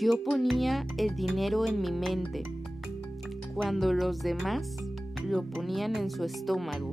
Yo ponía el dinero en mi mente, cuando los demás lo ponían en su estómago.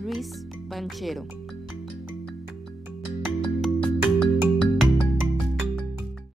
Luis Panchero.